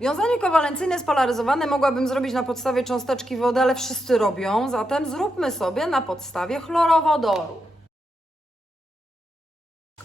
Wiązanie kowalencyjne spolaryzowane mogłabym zrobić na podstawie cząsteczki wody, ale wszyscy robią, zatem zróbmy sobie na podstawie chlorowodoru.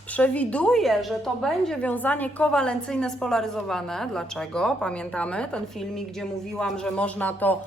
Przewiduję, że to będzie wiązanie kowalencyjne spolaryzowane. Dlaczego? Pamiętamy ten filmik, gdzie mówiłam, że można to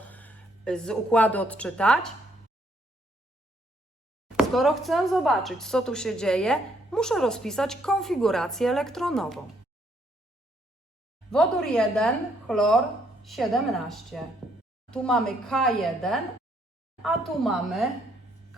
z układu odczytać. Skoro chcę zobaczyć, co tu się dzieje, muszę rozpisać konfigurację elektronową. Wodór 1, chlor 17. Tu mamy K1, a tu mamy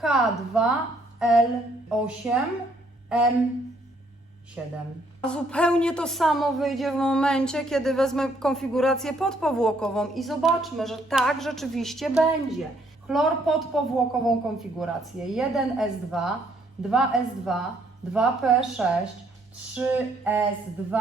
K2L8M7. A zupełnie to samo wyjdzie w momencie, kiedy wezmę konfigurację podpowłokową i zobaczmy, że tak rzeczywiście będzie. Chlor podpowłokową konfigurację 1S2, 2S2, 2P6, 3S2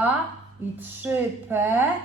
i 3P5.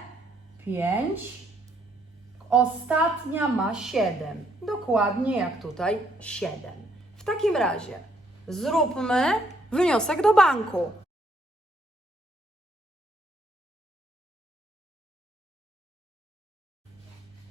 Ostatnia ma 7. Dokładnie jak tutaj 7. W takim razie zróbmy wniosek do banku.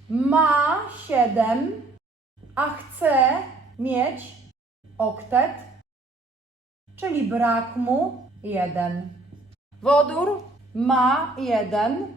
Ma 7, a chce mieć oktet, czyli brak mu 1. Wodór ma 1,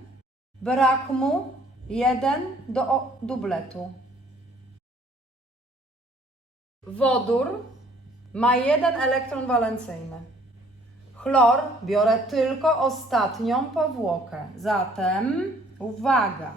brak mu 1 do dubletu. Wodór ma jeden elektron walencyjny. Chlor biorę tylko ostatnią powłokę. Zatem uwaga.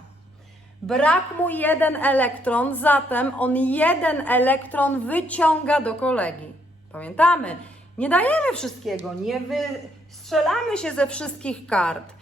Brak mu jeden elektron, zatem on jeden elektron wyciąga do kolegi. Pamiętamy, nie dajemy wszystkiego, nie wystrzelamy się ze wszystkich kart.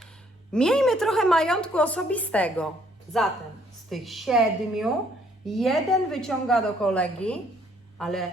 Miejmy trochę majątku osobistego. Zatem z tych siedmiu jeden wyciąga do kolegi, ale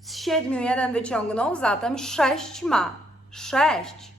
z siedmiu jeden wyciągnął, zatem sześć ma. Sześć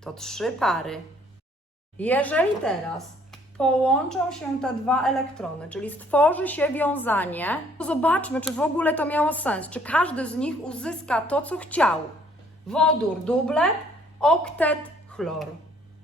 to trzy pary. Jeżeli teraz połączą się te dwa elektrony, czyli stworzy się wiązanie, zobaczmy, czy w ogóle to miało sens, czy każdy z nich uzyska to, co chciał. Wodór dublet, oktet chlor.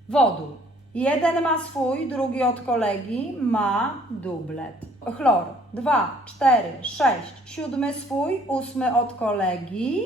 Wodór. Jeden ma swój, drugi od kolegi ma dublet. Chlor. Dwa, cztery, sześć, siódmy swój, ósmy od kolegi,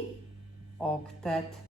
oktet.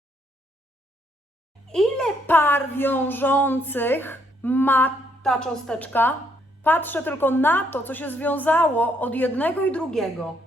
Ile par wiążących ma ta cząsteczka? Patrzę tylko na to, co się związało od jednego i drugiego.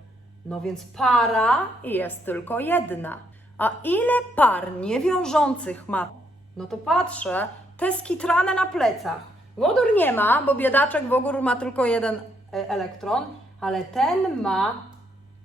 No więc para jest tylko jedna. A ile par niewiążących ma? No to patrzę, te skitrane na plecach. Wodór nie ma, bo biedaczek wodór ma tylko jeden e, elektron, ale ten ma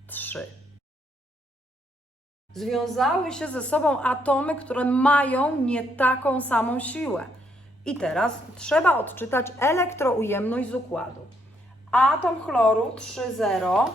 trzy związały się ze sobą atomy, które mają nie taką samą siłę. I teraz trzeba odczytać elektroujemność z układu. Atom chloru 3,0,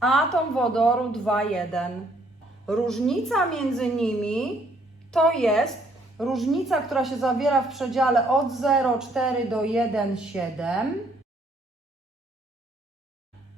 atom wodoru 2,1. Różnica między nimi to jest różnica, która się zawiera w przedziale od 0,4 do 1,7.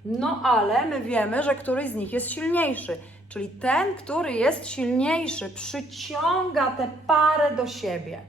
No ale my wiemy, że któryś z nich jest silniejszy. Czyli ten, który jest silniejszy, przyciąga tę parę do siebie.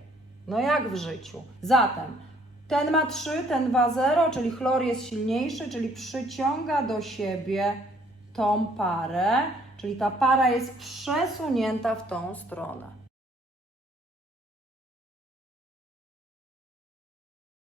No jak w życiu. Zatem ten ma 3, ten 2, 0, czyli chlor jest silniejszy, czyli przyciąga do siebie tą parę, czyli ta para jest przesunięta w tą stronę.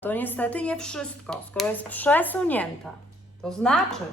To niestety nie wszystko, skoro jest przesunięta. To znaczy,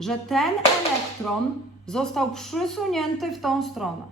że ten elektron został przysunięty w tą stronę.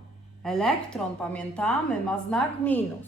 Elektron, pamiętamy, ma znak minus.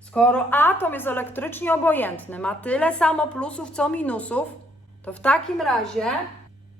Skoro atom jest elektrycznie obojętny, ma tyle samo plusów co minusów, to w takim razie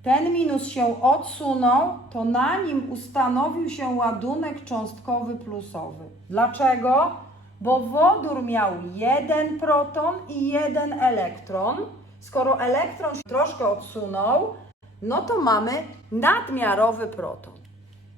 ten minus się odsunął, to na nim ustanowił się ładunek cząstkowy plusowy. Dlaczego? Bo wodór miał jeden proton i jeden elektron. Skoro elektron się troszkę odsunął, no to mamy nadmiarowy proton.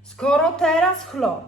Skoro teraz chlor,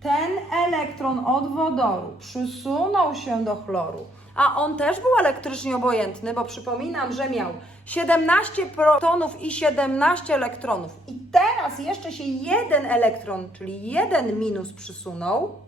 ten elektron od wodoru przysunął się do chloru, a on też był elektrycznie obojętny, bo przypominam, że miał 17 protonów i 17 elektronów. I teraz jeszcze się jeden elektron, czyli jeden minus przysunął,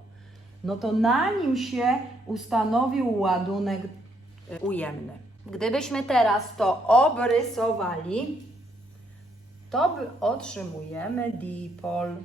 no to na nim się ustanowił ładunek ujemny. Gdybyśmy teraz to obrysowali, to otrzymujemy dipol.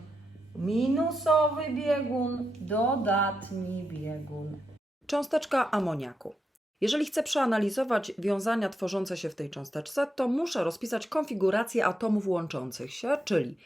Minusowy biegun, dodatni biegun. Cząsteczka amoniaku. Jeżeli chcę przeanalizować wiązania tworzące się w tej cząsteczce, to muszę rozpisać konfigurację atomów łączących się, czyli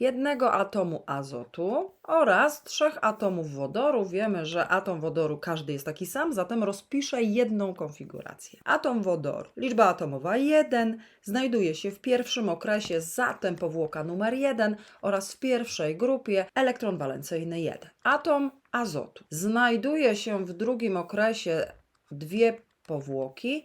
jednego atomu azotu oraz trzech atomów wodoru. Wiemy, że atom wodoru każdy jest taki sam, zatem rozpiszę jedną konfigurację. Atom wodoru, liczba atomowa 1, znajduje się w pierwszym okresie, zatem powłoka numer 1 oraz w pierwszej grupie elektron walencyjny 1. Atom azotu znajduje się w drugim okresie dwie powłoki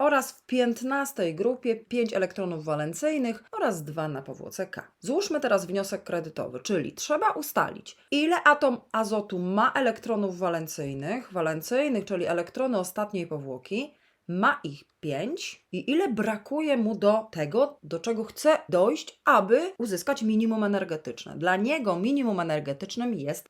oraz w 15 grupie 5 elektronów walencyjnych oraz 2 na powłoce K. Złóżmy teraz wniosek kredytowy, czyli trzeba ustalić, ile atom azotu ma elektronów walencyjnych, walencyjnych, czyli elektrony ostatniej powłoki, ma ich 5 i ile brakuje mu do tego, do czego chce dojść, aby uzyskać minimum energetyczne. Dla niego minimum energetycznym jest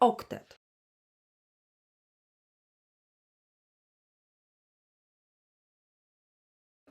oktet.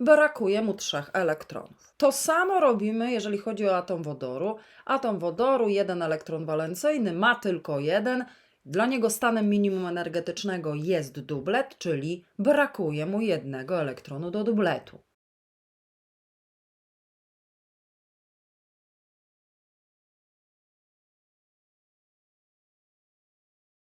Brakuje mu trzech elektronów. To samo robimy, jeżeli chodzi o atom wodoru. Atom wodoru, jeden elektron walencyjny, ma tylko jeden. Dla niego stanem minimum energetycznego jest dublet, czyli brakuje mu jednego elektronu do dubletu.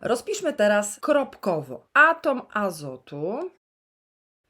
Rozpiszmy teraz kropkowo. Atom azotu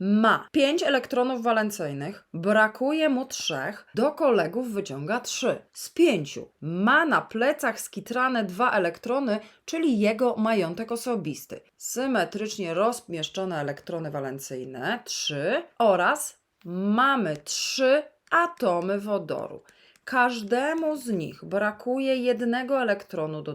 ma 5 elektronów walencyjnych, brakuje mu 3, do kolegów wyciąga 3 z 5. Ma na plecach skitrane 2 elektrony, czyli jego majątek osobisty. Symetrycznie rozmieszczone elektrony walencyjne 3 oraz mamy 3 atomy wodoru. Każdemu z nich brakuje jednego elektronu do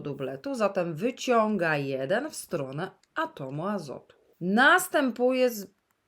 dubletu, zatem wyciąga jeden w stronę atomu azotu. Następuje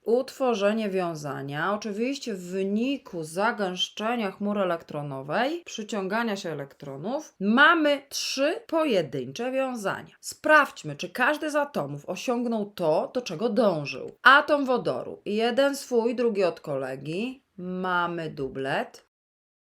utworzenie wiązania, oczywiście w wyniku zagęszczenia chmury elektronowej, przyciągania się elektronów, mamy trzy pojedyncze wiązania. Sprawdźmy, czy każdy z atomów osiągnął to, do czego dążył. Atom wodoru, jeden swój, drugi od kolegi, mamy dublet.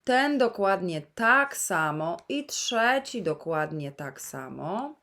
Ten dokładnie tak samo i trzeci dokładnie tak samo.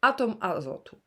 Atom azotu.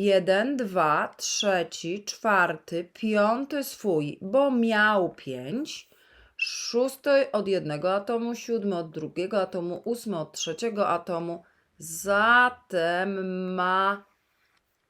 Jeden, dwa, trzeci, czwarty, piąty swój, bo miał pięć. Szósty od jednego atomu, siódmy od drugiego atomu, ósmy od trzeciego atomu. Zatem ma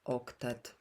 oktet.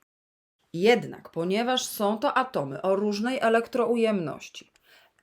Jednak, ponieważ są to atomy o różnej elektroujemności,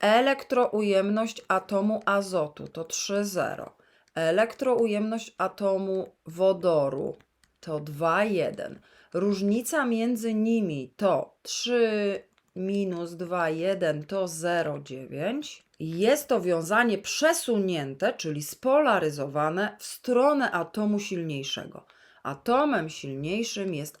elektroujemność atomu azotu to 3,0, elektroujemność atomu wodoru to 2,1. Różnica między nimi to 3 minus 2,1 to 0,9. Jest to wiązanie przesunięte, czyli spolaryzowane w stronę atomu silniejszego. Atomem silniejszym jest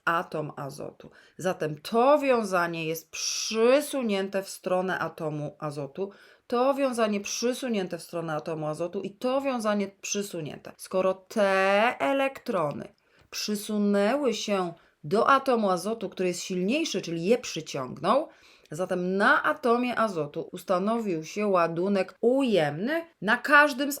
atom azotu. Zatem to wiązanie jest przysunięte w stronę atomu azotu, to wiązanie przysunięte w stronę atomu azotu i to wiązanie przysunięte. Skoro te elektrony przysunęły się do atomu azotu, który jest silniejszy, czyli je przyciągnął, zatem na atomie azotu ustanowił się ładunek ujemny, na każdym z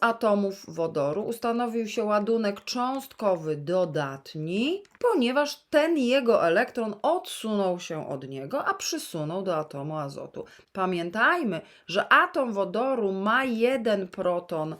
atomów wodoru ustanowił się ładunek cząstkowy dodatni, ponieważ ten jego elektron odsunął się od niego, a przysunął do atomu azotu. Pamiętajmy, że atom wodoru ma jeden proton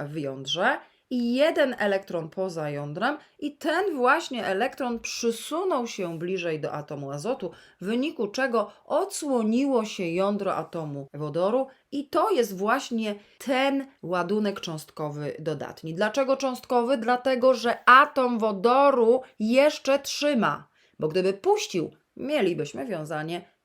w jądrze i jeden elektron poza jądrem, i ten właśnie elektron przysunął się bliżej do atomu azotu, w wyniku czego odsłoniło się jądro atomu wodoru, i to jest właśnie ten ładunek cząstkowy dodatni. Dlaczego cząstkowy? Dlatego, że atom wodoru jeszcze trzyma, bo gdyby puścił, mielibyśmy wiązanie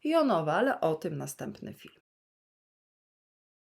jonowe, ale o tym następny film.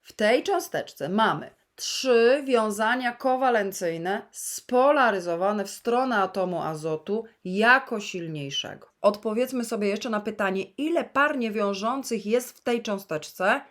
W tej cząsteczce mamy trzy wiązania kowalencyjne spolaryzowane w stronę atomu azotu jako silniejszego. Odpowiedzmy sobie jeszcze na pytanie, ile par niewiążących jest w tej cząsteczce,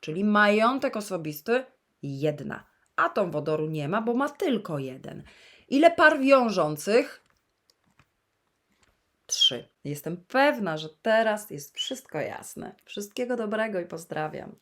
czyli majątek osobisty jedna. Atom wodoru nie ma, bo ma tylko jeden. Ile par wiążących? trzy. Jestem pewna, że teraz jest wszystko jasne. Wszystkiego dobrego i pozdrawiam.